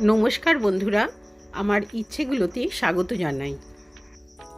নমস্কার বন্ধুরা, আমার ইচ্ছেগুলোতে স্বাগত জানাই।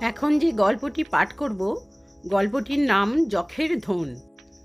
এখন যে গল্পটি পাঠ করব, গল্পটির নাম যখের ধন।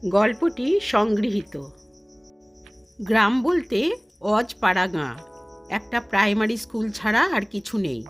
গল্পটি সংগৃহীত। গ্রাম বলতে অজ পাড়া গাঁ। একটা প্রাইমারি স্কুল ছাড়া আর কিছু নেই,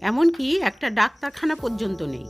এমনকি একটা ডাক্তারখানা পর্যন্ত নেই।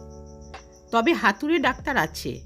তবে হাতুড়ে ডাক্তার আছে।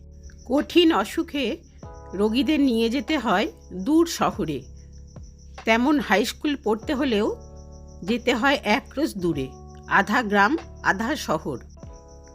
কঠিন অসুখে রোগীদের নিয়ে যেতে হয় দূর শহরে। তেমন হাই স্কুল পড়তে হলেও যেতে হয় এক ক্রোশ দূরে, আধা গ্রাম, আধা শহর,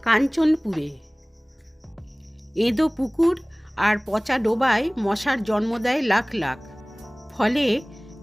কাঞ্চনপুরে। এঁদো পুকুর আর পচা ডোবায় মশার জন্ম দেয় লাখ লাখ। ফলে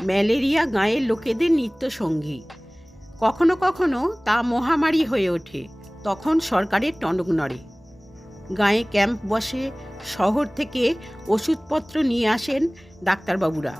ম্যালেরিয়া গাঁয়ের লোকেদের নিত্য সঙ্গী কখনো কখনো তা মহামারী হয়ে ওঠে, তখন সরকারের টনক নড়ে। গাঁয়ে ক্যাম্প বসে শহর থেকে ওষুধপত্র নিয়ে আসেন ডাক্তারবাবুরা।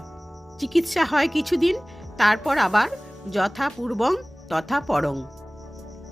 চিকিৎসা হয় কিছুদিন, তারপর আবার যথা পূর্বং, তথা পরং।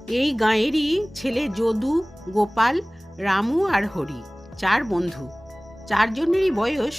এই গাঁয়েরই ছেলে যদু, গোপাল, রামু আর হরি, চার বন্ধু। চারজনেরই বয়স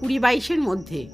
কুড়ি বাইশের মধ্যে।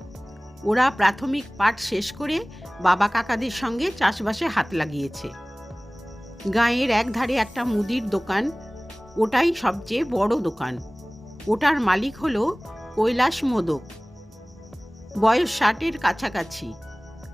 ওরা প্রাথমিক পাঠ শেষ করে বাবা কাকাদের সঙ্গে চাষবাসে হাত লাগিয়েছে। গাঁয়ের একধারে একটা মুদির দোকান, ওটাই সবচেয়ে বড় দোকান। ওটার মালিক হলো কৈলাস মোদক। বয়স ষাটের কাছাকাছি।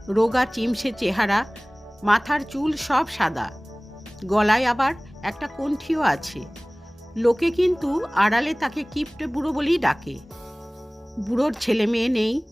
রোগা চিমসে চেহারা, মাথার চুল সব সাদা। গলায় আবার একটা কণ্ঠিও আছে। লোকে কিন্তু আড়ালে তাকে কিপটে বুড়ো বলেই ডাকে। বুড়োর ছেলে মেয়ে নেই,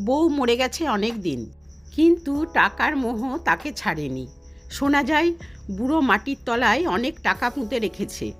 বউ মরে গেছে অনেক দিন। কিন্তু টাকার মোহ তাকে ছাড়েনি। শোনা যায়, বুড়ো মাটির তলায় অনেক টাকা পুঁতে রেখেছে।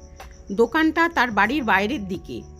দোকানটা তার বাড়ির বাইরের দিকে।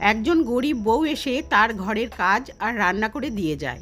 একজন গরিব বউ এসে তার ঘরের কাজ আর রান্না করে দিয়ে যায়।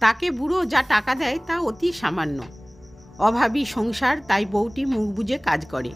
তাকে বুড়ো যা টাকা দেয় তা অতি সামান্য। অভাবী সংসার, তাই বউটি মুখ বুজে কাজ করে।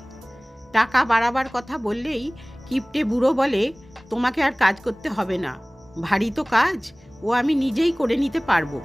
টাকা বাড়াবার কথা বললেই কিপটে বুড়ো বলে, তোমাকে আর কাজ করতে হবে না। ভারী তো কাজ, ও আমি নিজেই করে নিতে পারব।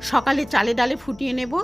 সকালে চালে ডালে ফুটিয়ে নেব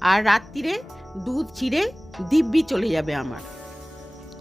আর রাত্রিরে দুধ চিড়ে দিব্যি চলে যাবে আমার।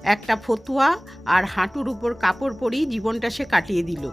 একটা ফতুয়া আর হাঁটুর উপর কাপড় পরেই জীবনটা সে কাটিয়ে দিল।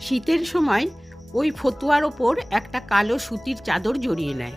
শীতের সময় ওই ফতুয়ার ওপর একটা কালো সুতির চাদর জড়িয়ে নেয়।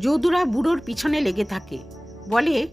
যদুরা বুড়োর পিছনে লেগে থাকে। বলে,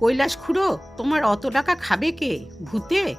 কৈলাস খুড়ো, তোমার অত টাকা খাবে কে? ভূতে?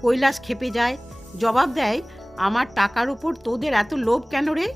কৈলাস খেপে যায়, জবাব দেয়, আমার টাকার উপর তোদের এত লোভ কেন রে?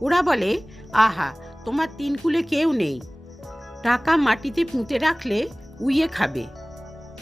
ওরা বলে, আহা, তোমার তিন কুলে কেউ নেই। টাকা মাটিতে পুঁতে রাখলে উইয়ে খাবে।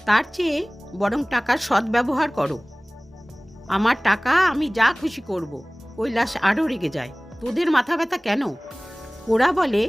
তার চেয়ে বরং টাকার সদ্ব্যবহার করো। আমার টাকা আমি যা খুশি করব, কৈলাস আরও রেগে যায়। তোদের মাথা ব্যথা কেন? ওরা বলে,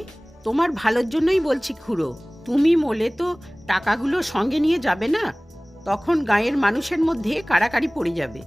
তোমার ভালোর জন্যই বলছি খুড়ো, তুমি মোলে তো টাকাগুলো সঙ্গে নিয়ে যাবে না? তখন গাঁয়ের মানুষের মধ্যে কাড়াকাড়ি পড়ে যাবে।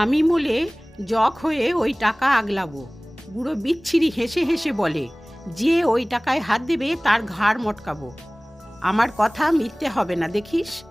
আমি মোলে জক হয়ে ওই টাকা আগলাবো। বুড়ো বিচ্ছিরি হেসে হেসে বলে, যে ওই টাকায় হাত দেবে তার ঘাড় মটকাবো। আমার কথা মিথ্যে হবে না, দেখিস?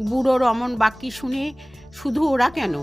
বুড়োর অমন বাক্যি শুনে শুধু ওরা কেন?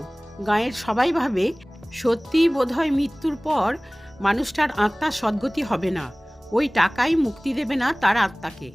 গাঁয়ের সবাই ভাবে সত্যিই বোধহয় মৃত্যুর পর মানুষটার আত্মার সদ্গতি হবে না। ওই টাকাই মুক্তি দেবে না তার আত্মাকে।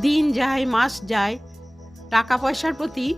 দিন যায়, মাস যায় টাকা পয়সার প্রতি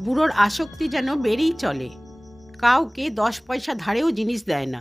বুড়োর আসক্তি যেন বেড়েই চলে। কাউকে দশ পয়সা ধারেও জিনিস দেয় না।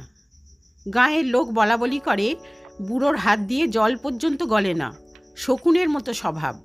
গাঁয়ের লোক বলা বলি করে, বুড়োর হাত দিয়ে জল পর্যন্ত গলে না। শকুনের মতো স্বভাব।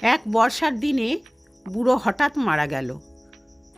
এক বর্ষার দিনে বুড়ো হঠাৎ মারা গেল।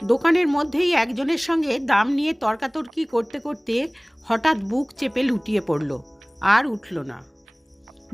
দোকানের মধ্যেই একজনের সঙ্গে দাম নিয়ে তর্কাতর্কি করতে করতে হঠাৎ বুক চেপে লুটিয়ে পড়ল, আর উঠল না।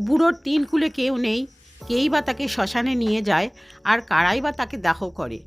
বুড়োর তিন কুলে কেউ নেই, কেই বা তাকে শ্মশানে নিয়ে যায়, আর কারাই বা তাকে দাহ করে।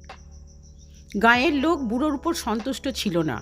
গাঁয়ের লোক বুড়োর উপর সন্তুষ্ট ছিল না।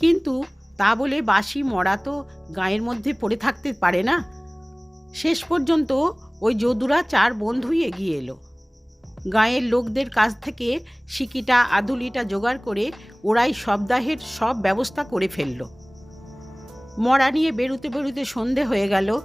কিন্তু তা বলে বাসি মরা তো গাঁয়ের মধ্যে পড়ে থাকতে পারে না? শেষ পর্যন্ত ওই যদুরা চার বন্ধুই এগিয়ে এলো। গাঁয়ের লোকদের কাছ থেকে সিকিটা আদুলিটা জোগাড় করে ওরাই সপ্তাহের সব ব্যবস্থা করে ফেলল। মরা নিয়ে বেরুতে বেরুতে সন্ধে হয়ে গেল।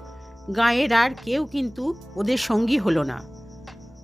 গাঁয়ের আর কেউ কিন্তু ওদের সঙ্গী হলো না।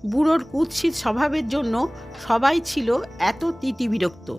বুড়োর কুৎসিত স্বভাবের জন্য সবাই ছিল এত তিতি বিরক্ত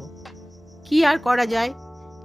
কি আর করা যায়?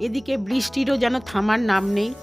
এদিকে বৃষ্টিরও যেন থামার নাম নেই।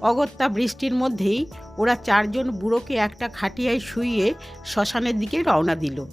অগত্যা বৃষ্টির মধ্যেই ওরা চারজন বুড়োকে একটা খাটিয়ায় শুইয়ে শ্মশানের দিকে রওনা দিল।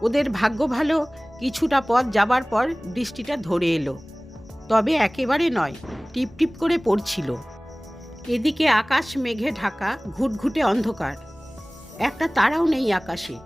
ওদের ভাগ্য ভালো, কিছুটা পথ যাবার পর বৃষ্টিটা ধরে এলো। তবে একেবারে নয়, টিপ টিপ করে পড়ছিল। এদিকে আকাশ মেঘে ঢাকা, ঘুটঘুটে অন্ধকার। একটা তারাও নেই আকাশে।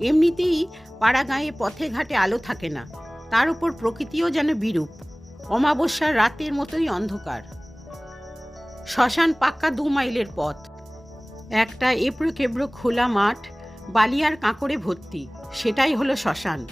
এমনিতেই পাড়া গাঁয়ে পথে ঘাটে আলো থাকে না, তার উপর প্রকৃতিও যেন বিরূপ। অমাবস্যার রাতের মতোই অন্ধকার। শ্মশান পাক্কা দু মাইলের পথ। একটা এবড়ো কেবড়ো খোলা মাঠ, বালিয়ার কাঁকড়ে ভর্তি, সেটাই হলো শ্মশান।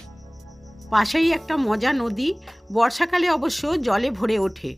পাশেই একটা মজা নদী, বর্ষাকালে অবশ্য জলে ভরে ওঠে।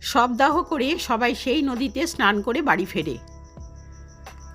শবদাহ করে সবাই সেই নদীতে স্নান করে বাড়ি ফেরে।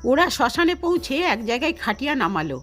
ওরা শ্মশানে পৌঁছে এক জায়গায় খাটিয়া নামালো।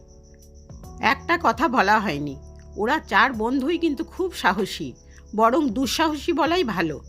একটা কথা বলা হয়নি, ওরা চার বন্ধুই কিন্তু খুব সাহসী, বরং দুঃসাহসী বলাই ভালো।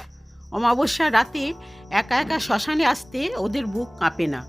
অমাবস্যার রাতে একা একা শ্মশানে আসতে ওদের বুক কাঁপে না।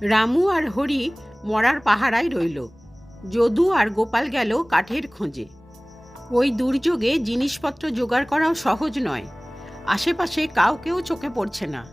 রামু আর হরি মরার পাহারায় রইল। যদু আর গোপাল গেল কাঠের খোঁজে। ওই দুর্যোগে জিনিসপত্র জোগাড় করাও সহজ নয়। আশেপাশে কাউকেও চোখে পড়ছে না।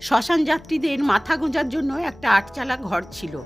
শ্মশান যাত্রীদের মাথা গোঁজার জন্য একটা আটচালা ঘর ছিল।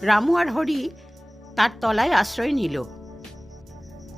রামু আর হরি তার তলায় আশ্রয় নিল।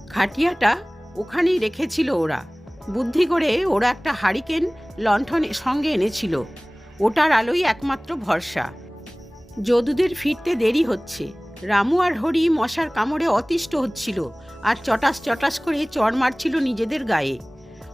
খাটিয়াটা ওখানেই রেখেছিল ওরা। বুদ্ধি করে ওরা একটা হারিকেন লণ্ঠন সঙ্গে এনেছিল। ওটার আলোই একমাত্র ভরসা। যদুদের ফিরতে দেরি হচ্ছে। রামু আর হরি মশার কামড়ে অতিষ্ঠ হচ্ছিল আর চটাস চটাস করে চড় মারছিল নিজেদের গায়ে।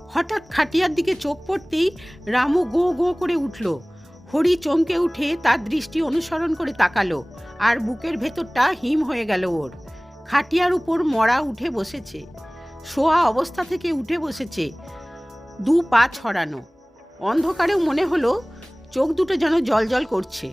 হঠাৎ খাটিয়ার দিকে চোখ পড়তেই রামু গো গো করে উঠল। হরি চমকে উঠে তার দৃষ্টি অনুসরণ করে তাকালো আর বুকের ভেতরটা হিম হয়ে গেল ওর। খাটিয়ার উপর মরা উঠে বসেছে। শোয়া অবস্থা থেকে উঠে বসেছে। দু পা ছড়ানো। অন্ধকারেও মনে হলো চোখ দুটো যেন জলজল করছে।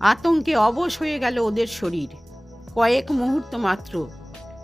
আতঙ্কে অবশ হয়ে গেল ওদের শরীর। কয়েক মুহূর্ত মাত্র।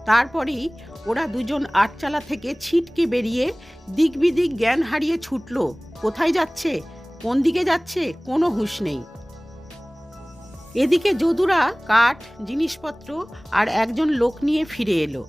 তারপরেই ওরা দুজন আটচালা থেকে ছিটকে বেরিয়ে দিক বিদিক জ্ঞান হারিয়ে ছুটল। কোথায় যাচ্ছে? কোন দিকে যাচ্ছে? কোনো হুঁশ নেই। এদিকে যদুরা, কাঠ, জিনিসপত্র আর একজন লোক নিয়ে ফিরে এলো।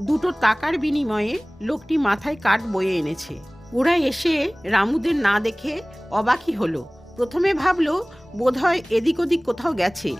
দুটো টাকার বিনিময়ে লোকটি মাথায় কাঠ বয়ে এনেছে। ওরা এসে রামুদের না দেখে অবাকই হলো। প্রথমে ভাবলো, বোধহয় এদিক ওদিক কোথাও গেছে।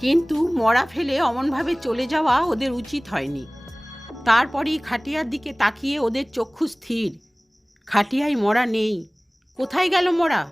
কিন্তু মরা ফেলে অমনভাবে চলে যাওয়া ওদের উচিত হয়নি। তারপরেই খাটিয়ার দিকে তাকিয়ে ওদের চক্ষু স্থির। খাটিয়ায় মরা নেই। কোথায় গেল মরা?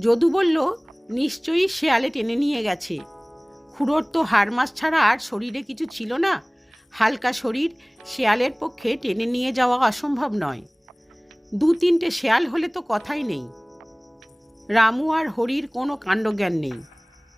যদু বলল, নিশ্চয়ই শেয়ালে টেনে নিয়ে গেছে। খুড়োর তো হাড় মাস ছাড়া আর শরীরে কিছু ছিল না। হালকা শরীর শেয়ালের পক্ষে টেনে নিয়ে যাওয়া অসম্ভব নয়। দু তিনটে শেয়াল হলে তো কথাই নেই। রামু আর হরির কোনো কাণ্ডজ্ঞান নেই।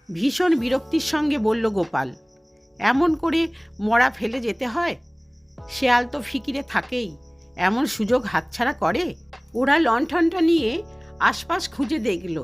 ভীষণ বিরক্তির সঙ্গে বলল, গোপাল, এমন করে মরা ফেলে যেতে হয়? শেয়াল তো ফিকিরে থাকেই, এমন সুযোগ হাতছাড়া করে? ওরা লণ্ঠনটা নিয়ে আশপাশ খুঁজে দেখল,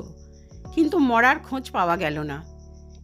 কিন্তু মরার খোঁজ পাওয়া গেল না।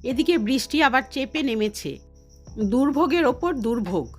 এদিকে বৃষ্টি আবার চেপে নেমেছে। দুর্ভোগের ওপর দুর্ভোগ।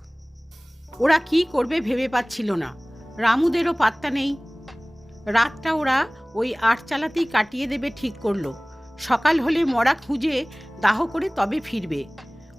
ওরা কি করবে ভেবে পাচ্ছিল না। রামুদেরও পাত্তা নেই। রাতটা ওরা ওই আটচালাতেই কাটিয়ে দেবে ঠিক করল। সকাল হলে মরা খুঁজে দাহ করে তবে ফিরবে।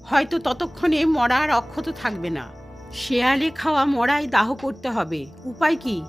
হয়তো ততক্ষণে মরা আর অক্ষত থাকবে না। শেয়ালে খাওয়া মরাই দাহ করতে হবে। উপায় কি?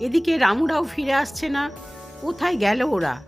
এদিকে রামুরাও ফিরে আসছে না। কোথায় গেল ওরা?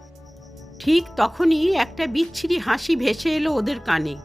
ঠিক তখনই একটা বিচ্ছিরি হাসি ভেসে এলো ওদের কানে।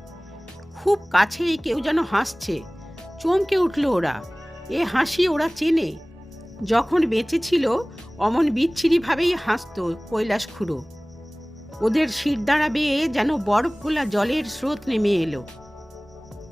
খুব কাছেই কেউ যেন হাসছে। চমকে উঠল ওরা। এ হাসি ওরা চেনে। যখন বেঁচে ছিল অমন বিচ্ছিরিভাবেই হাসত কৈলাস খুঁড়ো। ওদের শিরদাঁড়া বেয়ে যেন বরফ গোলা জলের স্রোত নেমে এলো।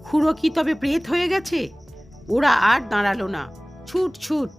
খুঁড়ো কি তবে প্রেত হয়ে গেছে? ওরা আর দাঁড়াল না। ছুট ছুট,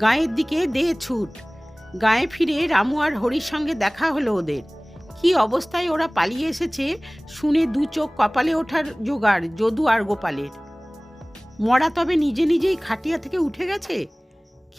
গায়ের দিকে দে ছুট। গায়ে ফিরে রামু আর হরির সঙ্গে দেখা হলো ওদের। কি অবস্থায় ওরা পালিয়ে এসেছে শুনে দু চোখ কপালে ওঠার জোগাড় যদু আর গোপালের। মরা তবে নিজে নিজেই খাটিয়া থেকে উঠে গেছে?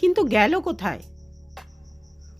কিন্তু গেল কোথায়?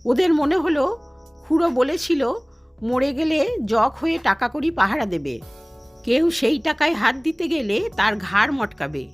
ওদের মনে হলো খুড়ো বলেছিল, মরে গেলে জক হয়ে টাকা করি পাহারা দেবে। কেউ সেই টাকায় হাত দিতে গেলে তার ঘাড় মটকাবে।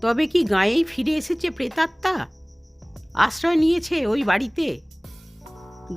তবে কি গাঁয়েই ফিরে এসেছে প্রেতাত্মা? আশ্রয় নিয়েছে ওই বাড়িতে?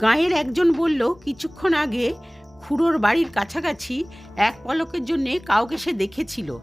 গাঁয়ের একজন বলল, কিছুক্ষণ আগে খুড়োর বাড়ির কাছাকাছি এক পলকের জন্যে কাউকে সে দেখেছিল।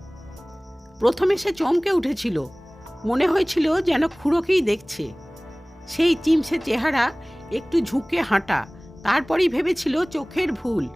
প্রথমে সে চমকে উঠেছিল। মনে হয়েছিল যেন খুড়োকেই দেখছে। সেই চিমসে চেহারা, একটু ঝুঁকে হাঁটা, তারপরেই ভেবেছিল চোখের ভুল।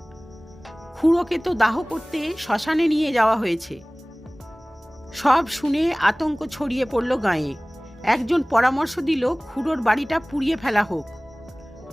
খুড়োকে তো দাহ করতে শ্মশানে নিয়ে যাওয়া হয়েছে। সব শুনে আতঙ্ক ছড়িয়ে পড়ল গায়ে। একজন পরামর্শ দিল, খুড়োর বাড়িটা পুড়িয়ে ফেলা হোক।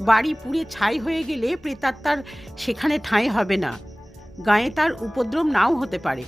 বাড়ি পুড়ে ছাই হয়ে গেলে প্রেতাত্মার সেখানে ঠাঁই হবে না। গায়ে তার উপদ্রব নাও হতে পারে।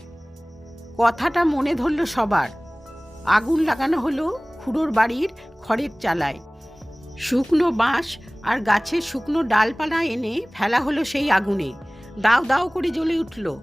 কথাটা মনে ধরল সবার। আগুন লাগানো হলো খুড়োর বাড়ির খড়ের চালায়। শুকনো বাঁশ আর গাছের শুকনো ডালপালা এনে ফেলা হলো সেই আগুনে। দাও দাও করে জ্বলে উঠল।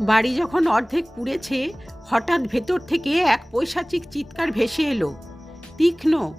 বাড়ি যখন অর্ধেক পুড়েছে, হঠাৎ ভেতর থেকে এক পৈশাচিক চিৎকার ভেসে এলো। তীক্ষ্ণ,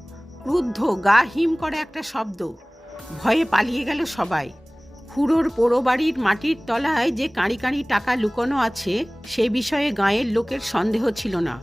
ক্রুদ্ধ, গা হিম করা একটা শব্দ। ভয়ে পালিয়ে গেল সবাই। খুড়োর পোড়ো বাড়ির মাটির তলায় যে কাঁড়ি কাঁড়ি টাকা লুকোনো আছে, সে বিষয়ে গাঁয়ের লোকের সন্দেহ ছিল না।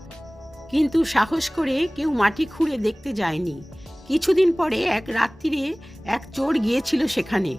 কিন্তু সাহস করে কেউ মাটি খুঁড়ে দেখতে যায়নি। কিছুদিন পরে এক রাত্রিরে এক চোর গিয়েছিল সেখানে।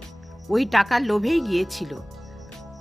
ওই টাকার লোভেই গিয়েছিল।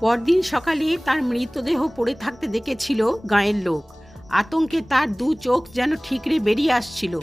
পরদিন সকালে তার মৃতদেহ পড়ে থাকতে দেখেছিল গাঁয়ের লোক। আতঙ্কে তার দু চোখ যেন ঠিকরে বেরিয়ে আসছিল।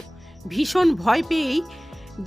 ভীষণ ভয় পেয়েই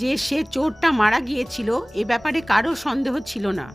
যে সে চোরটা মারা গিয়েছিল, এ ব্যাপারে কারও সন্দেহ ছিল না।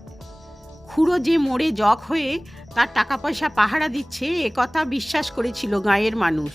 খুড়ো যে মোড়ে জগ হয়ে তার টাকা পয়সা পাহারা দিচ্ছে, এ কথা বিশ্বাস করেছিল গাঁয়ের মানুষ।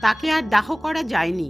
তাকে আর দাহ করা যায়নি।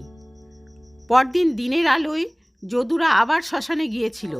পরদিন দিনের আলোয় যদুরা আবার শ্মশানে গিয়েছিল,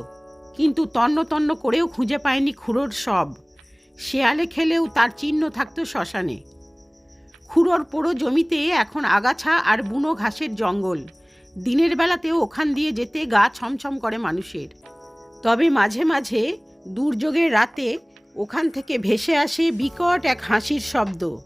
কিন্তু তন্ন তন্ন করেও খুঁজে পায়নি খুড়োর সব। শেয়ালে খেলেও তার চিহ্ন থাকত শ্মশানে। খুড়োর পোড়ো জমিতে এখন আগাছা আর বুনো ঘাসের জঙ্গল। দিনের বেলাতেও ওখান দিয়ে যেতে গা ছমছম করে মানুষের। তবে মাঝে মাঝে দুর্যোগের রাতে ওখান থেকে ভেসে আসে বিকট এক হাসির শব্দ।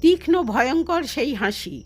তীক্ষ্ণ ভয়ঙ্কর সেই হাসি।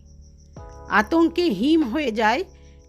আতঙ্কে হিম হয়ে যায়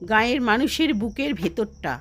গায়ের মানুষের বুকের ভেতরটা।